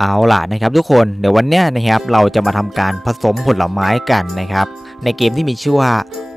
เอาล่ะนะครับทุกคนเดี๋ยววันเนี้ยนะครับเราจะมาทำการผสมผลไม้กันนะครับ ในเกมที่มีชื่อว่า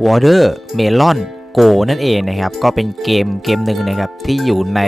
Water Melon Go นั่นเองนะครับก็เป็นเกมเกมหนึ่งนะครับที่อยู่ใน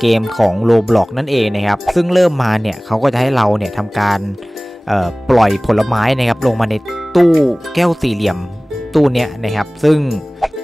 เกมของ Roblox นั่นเองนะครับซึ่งเริ่มมาเนี่ยเขาก็จะให้เราเนี่ยทำการปล่อยผลไม้นะครับลงมาในตู้แก้วสี่เหลี่ยมตู้เนี้ยนะครับ ซึ่ง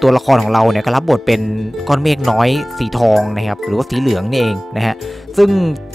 ตัวละครของเราเนี่ยก็รับบทเป็นก้อนเมฆน้อยสีทองนะครับหรือว่าสีเหลืองนี่เองนะฮะซึ่ง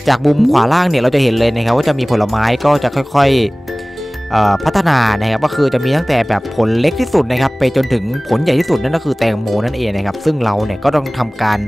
จากมุมขวาล่างเนี่ยเราจะเห็นเลยนะครับว่าจะมีผลไม้ก็จะค่อยๆพัฒนานะครับก็คือจะมีตั้งแต่แบบผลเล็กที่สุดนะครับไปจนถึงผลใหญ่ที่สุดนั่นก็คือแตงโมนั่นเองนะครับซึ่งเราเนี่ยก็ต้องทำการ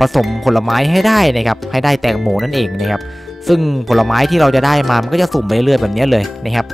ผสมผลไม้ให้ได้นะครับให้ได้แตงโมนั่นเองนะครับซึ่งผลไม้ที่เราจะได้มามันก็จะสุ่มไปเรื่อยๆแบบนี้เลยนะครับ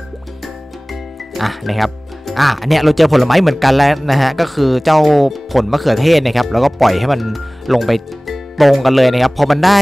อะนะครับ อะอันเนี้ยเราเจอผลไม้เหมือนกันแล้วนะฮะก็คือเจ้าผลมะเขือเทศนะครับแล้วก็ปล่อยให้มันลงไปตรงกันเลยนะครับพอมันได้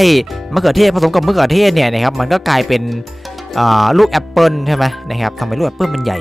มะเขือเทศผสมกับมะเขือเทศเนี่ยนะครับมันก็กลายเป็นลูกแอปเปิลใช่ไหมนะครับทำไมลูกแอปเปิลมันใหญ่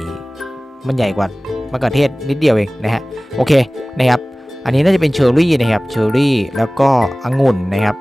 มันใหญ่กว่ามะเขือเทศนิดเดียวเองนะฮะโอเคนะครับอันนี้น่าจะเป็นเชอร์รี่นะครับเชอร์รี่แล้วก็องุ่นนะครับ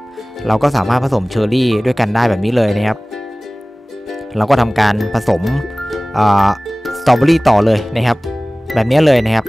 เราก็สามารถผสมเชอร์รี่ด้วยกันได้แบบนี้เลยนะครับ เราก็ทำการผสม ตรอเบอรี่ต่อเลยนะครับ แบบนี้เลยนะครับ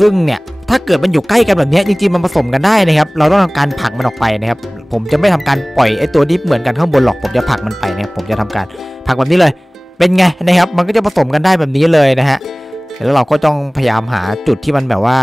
ซึ่งเนี่ยถ้าเกิดมันอยู่ใกล้กันแบบนี้จริงๆมันผสมกันได้นะครับ เราต้องทำการผลักมันออกไปนะครับ ผมจะไม่ทำการปล่อยไอ้ตัวนี้เหมือนกันข้างบนหรอกผมจะผลักมันไปนะครับผมจะทำการผลักแบบนี้เลย เป็นไงนะครับ มันก็จะผสมกันได้แบบนี้เลยนะฮะแล้วเราก็ต้องพยายามหาจุดที่มันแบบว่า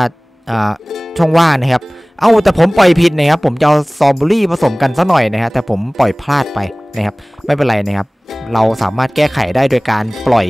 ช่องว่างนะครับ เอาแต่ผมปล่อยผิดนะครับ ผมจะเอาซอมบูรี่ผสมกันซะหน่อยนะฮะแต่ผมปล่อยพลาดไปนะครับ ไม่เป็นไรนะครับ เราสามารถแก้ไขได้โดยการปล่อย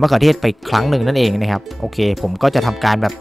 มะเขือเทศไปครั้งหนึ่งนั่นเองนะครับโอเค ผมก็จะทำการแบบ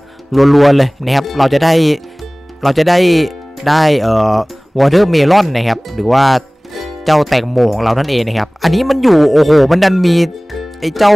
รัวๆเลยนะครับ เราจะได้เราจะได้ได้เอ่อวอเตอร์เมลอนนะครับ หรือว่าเจ้าแตงโมของเรานั่นเองนะครับ อันนี้มันอยู่โอ้โห มันดันมีไอ้เจ้า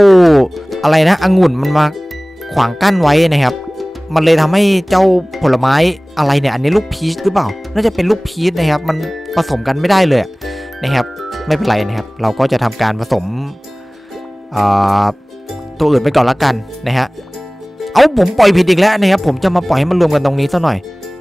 อะไรนะองุ่นมันมาขวางกั้นไว้นะครับ มันเลยทำให้เจ้าผลไม้อะไรเนี่ยอันนี้ลูกพีชหรือเปล่า น่าจะเป็นลูกพีชนะครับ มันผสมกันไม่ได้เลยนะครับ ไม่เป็นไรนะครับ เราก็จะทำการผสม ตัวอื่นไปก่อนละกันนะฮะเอาผมปล่อยผิดอีกแล้วนะครับผมจะมาปล่อยให้มันรวมกันตรงนี้ซะหน่อย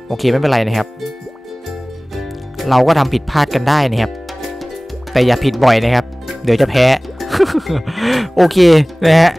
โอเคไม่เป็นไรนะครับ เราก็ทำผิดพลาดกันได้นะครับ แต่อย่าผิดบ่อยนะครับ เดี๋ยวจะแพ้ โอเคนะฮะ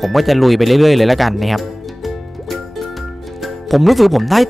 ผมก็จะลุยไปเรื่อยๆเลยแล้วกันนะครับ ผมรู้สึกผมได้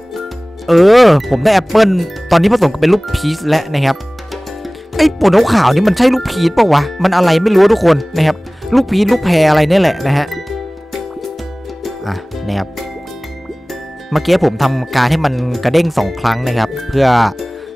เออ ผมได้แอปเปิลตอนนี้ผสมกับเป็นลูกพีชแล้วนะครับไอ้ปนขาวนี่มันใช่ลูกพีชปะวะ มันอะไรไม่รู้ทุกคนนะครับ ลูกพีชลูกแพรอะไรนี่แหละนะฮะอะนะครับเมื่อกี้ผมทำการให้มันกระเด้งสองครั้งนะครับ เพื่อ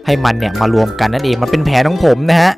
ให้มันเนี่ยมารวมกันนั่นเองมันเป็นแผนของผมนะฮะ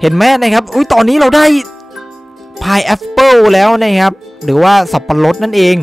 เห็นไหมนะครับอุ้ยตอนนี้เราได้pineapple แล้วนะครับ หรือว่าสับปะรดนั่นเอง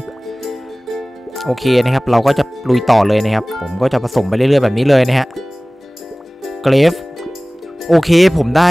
โอเคนะครับ เราก็จะลุยต่อเลยนะครับ ผมก็จะผสมไปเรื่อยๆแบบนี้เลยนะฮะ grape โอเคผมได้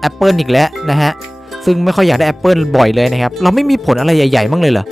แอปเปิลอีกแล้วนะฮะ ซึ่งไม่ค่อยอยากได้แอปเปิลบ่อยเลยนะครับ เราไม่มีผลอะไรใหญ่ๆบ้างเลยเหรอ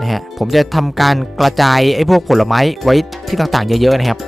นะฮะผมจะทำการกระจายไอ้พวกผลไม้ไว้ที่ต่างๆ เยอะๆนะครับ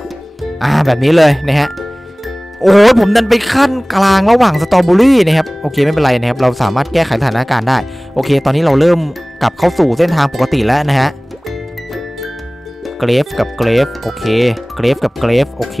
อ่าแบบนี้เลยนะฮะโอ้โหผมดันไปขั้นกลางระหว่างสตรอเบอรี่นะครับโอเคไม่เป็นไรนะครับเราสามารถแก้ไขสถานการณ์ได้ โอเค ตอนนี้เราเริ่มกลับเข้าสู่เส้นทางปกติแล้วนะฮะเกรฟกับเกรฟโอเคเกรฟกับเกรฟโอเค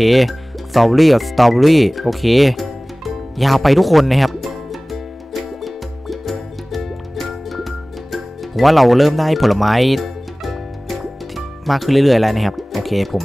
สตรอเบอรี่กับสตรอเบอรี่โอเค ยาวไปทุกคนนะครับผมว่าเราเริ่มได้ผลไม้ มากขึ้นเรื่อยๆแล้วนะครับ โอเคผม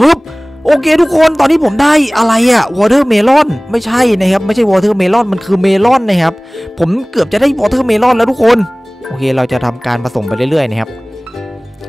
ฮึบโอเคทุกคนตอนนี้ผมได้อะไรอะ watermelon ไม่ใช่นะครับ ไม่ใช่ watermelon มันคือเมลอนนะครับ ผมเกือบจะได้ watermelon แล้วทุกคน โอเคเราจะทำการผสมไปเรื่อยๆนะครับ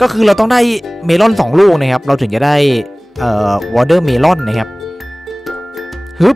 ก็คือเราต้องได้เมลอน 2 ลูกนะครับ เราถึงจะได้เอ่อ watermelon นะครับ ฮึบ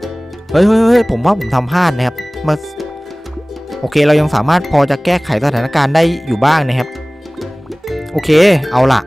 เฮ้ยเฮ้ยผมว่าผมทำพลาดนะครับมาโอเคเรายังสามารถพอจะแก้ไขสถานการณ์ได้อยู่บ้างนะครับ โอเคเอาละ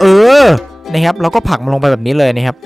เออนะครับเราก็ผักมันลงไปแบบนี้เลยนะครับ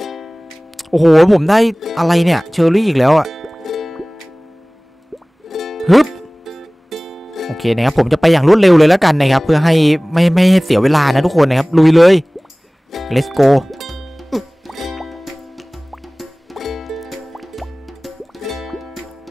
โอ้โหผมได้อะไรเนี่ยเชอร์รี่อีกแล้วอะฮึบโอเคนะครับผมจะไปอย่างรวดเร็วเลยแล้วกันนะครับ เพื่อให้ไม่ไม่ให้เสียเวลานะทุกคนนะครับลุยเลย let's go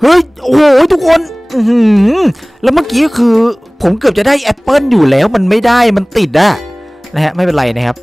เฮ้ย โอ้โหทุกคน อืแล้วเมื่อกี้คือ ผมเกือบจะได้แอปเปิลอยู่แล้วมันไม่ได้มันติดอะนะฮะไม่เป็นไรนะครับ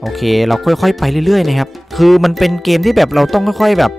โอเค เราค่อยๆ ไปเรื่อยๆนะครับ คือมันเป็นเกมที่แบบเราต้องค่อย ๆ แบบ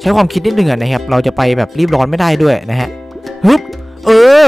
ใช้ความคิดนิดนึงอะนะครับ เราจะไปแบบรีบร้อนไม่ได้ด้วยนะฮะฮึบเออ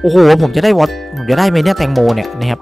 โอ้โห ผมจะได้ wat ผมจะได้ไหมเนี่ยแตงโมเนี่ยนะครับ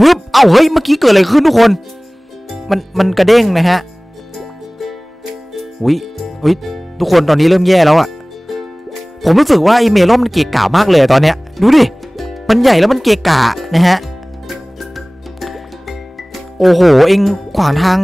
ฮึบเอ้าเฮ้ย เมื่อกี้เกิดอะไรขึ้นทุกคน มันมันกระเด้งนะฮะ อุ้ยอุ้ยทุกคนตอนนี้เริ่มแย่แล้วอะผมรู้สึกว่าไอเมลอนมันเกะกะมากเลยตอนเนี้ย ดูดิ มันใหญ่แล้วมันเกะกะนะฮะ โอ้โห เองขวางทาง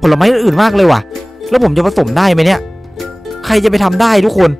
ผลไม้อื่นมากเลยว่ะ แล้วผมจะผสมได้ไหมเนี่ย ใครจะไปทำได้ทุกคน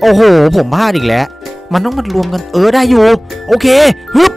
โอ้โห ผมพลาดอีกแล้ว มันต้องมารวมกัน เออได้อยู่ โอเค ฮึบ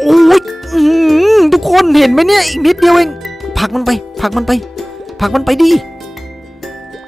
โอ้ยทุกคนเห็นไหมเนี่ย อีกนิดเดียวเองผลักมันไปผลักมันไป ผักมันไปดิ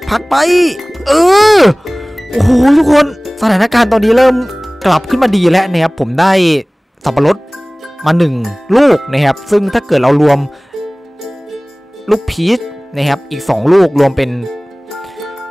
ผักไป เออโอ้โหทุกคนสถานการณ์ตอนนี้เริ่มกลับขึ้นมาดีแล้วนะครับผมได้สับปะรดมาหนึ่งลูกนะครับ ซึ่งถ้าเกิดเรารวมลูกพีชนะครับ อีก 2 ลูกรวมเป็น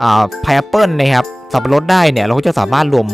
อ่าพายแอปเปิลนะครับ สับปะรดได้เนี่ย เราก็จะสามารถรวม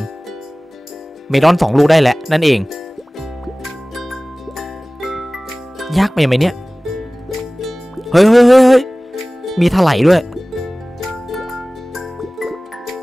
เมลอนสองลูกได้แล้วนั่นเอง ยากไปไหมเนี่ย เฮ้ยเฮ้ยเฮ้ย มีถลายด้วย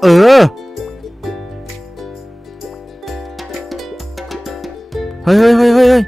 เออ เฮ้ยเฮ้ยเฮ้ยเฮ้ยเฮ้ย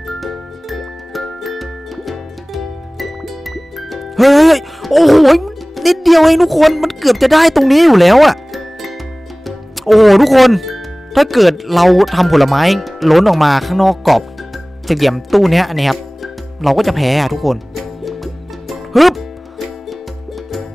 เฮ้ยโอ้โหนิดเดียวเองทุกคนมันเกือบจะได้ตรงนี้อยู่แล้วอะโอ้โหทุกคน ถ้าเกิดเราทำผลไม้ล้นออกมาข้างนอกกรอบจะเหลี่ยมตู้เนี้ยนะครับ เราก็จะแพ้อะทุกคน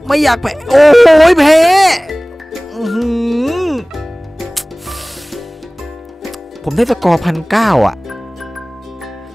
ไม่อยากแพ้โอ้โหแพ้ผมได้สกอร์พันเก้าอะ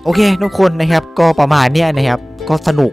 โอเคทุกคนนะครับ ก็ประมาณเนี้ยนะครับ ก็สนุก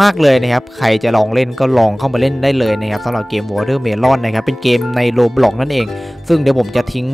มากเลยนะครับ ใครจะลองเล่นก็ลองเข้ามาเล่นได้เลยนะครับสำหรับเกม Watermelon นะครับ เป็นเกมในโ b บล็อกนั่นเอง ซึ่งเดี๋ยวผมจะทิ้ง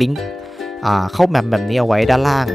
ลิงก์เข้าแมปแบบนี้เอาไว้ด้านล่าง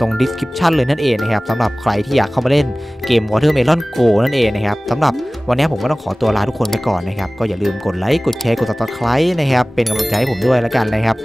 ตรง description เลยนั่นเองนะครับสำหรับใครที่อยากเข้ามาเล่นเกม Watermelon Go นั่นเองนะครับสำหรับวันนี้ผมก็ต้องขอตัวลาทุกคนไปก่อนนะครับ ก็อย่าลืมกดไลค์กดแชร์กด subscribe นะครับ เป็นกำลังใจให้ผมด้วยแล้วกันนะครับ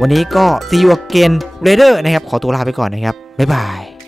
วันนี้ก็ see you again later นะครับ ขอตัวลาไปก่อนนะครับบ๊ายบาย